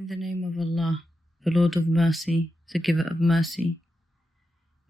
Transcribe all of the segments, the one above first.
In the name of Allah, the Lord of mercy, the giver of mercy.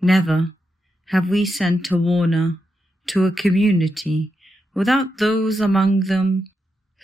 Never have we sent a warner to a community without those among them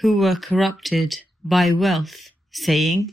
who were corrupted by wealth, saying,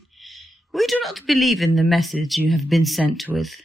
We do not believe in the message you have been sent with.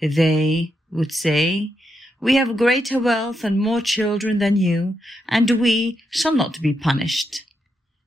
They would say, We have greater wealth and more children than you, and we shall not be punished.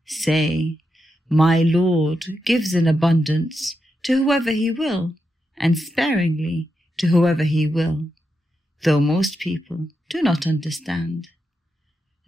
Say, My Lord gives in abundance to whoever he will, and sparingly to whoever he will, though most people do not understand.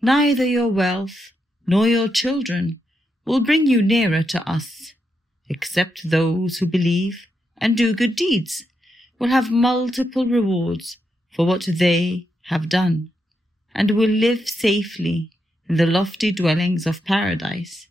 Neither your wealth nor your children will bring you nearer to us, except those who believe and do good deeds will have multiple rewards for what they have done, and will live safely in the lofty dwellings of paradise.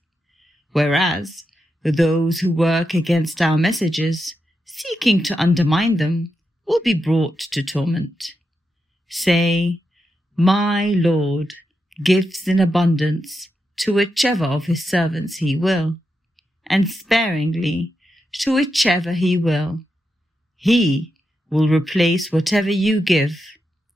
Whereas those who work against our messages, seeking to undermine them, will be brought to torment. Say, My Lord gives in abundance to whichever of his servants he will, and sparingly to whichever he will. He will replace whatever you give.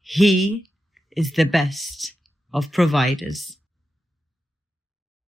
He is the best of providers.